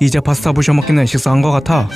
이제 파스타 부셔 먹기는 식상한 것 같아.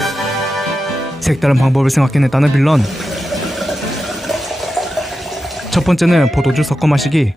색다른 방법을 생각해냈다는 빌런. 첫 번째는 포도주 섞어 마시기.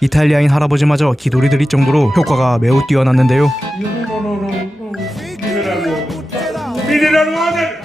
이탈리아인 할아버지마저 기도리 드릴 정도로 효과가 매우 뛰어났는데요.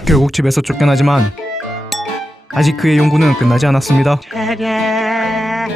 결국 집에서 쫓겨나지만 아직 그의 연구는 끝나지 않았습니다.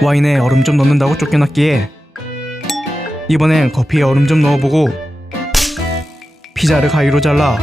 와인에 얼음 좀 넣는다고 쫓겨났기에 이번엔 커피에 얼음 좀 넣어보고 피자를 가위로 잘라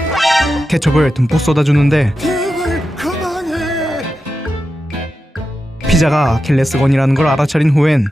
케첩을 듬뿍 쏟아주는데 피자가 아킬레스건이라는 걸 알아차린 후엔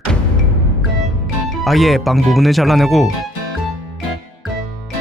아예 빵 부분을 잘라내고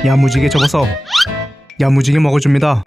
야무지게 접어서 야무지게 먹어줍니다.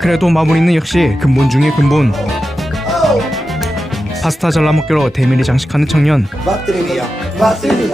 그래도 마무리는 역시 근본 중의 근본. 파스타 잘라 먹기로 대미를 장식하는 청년.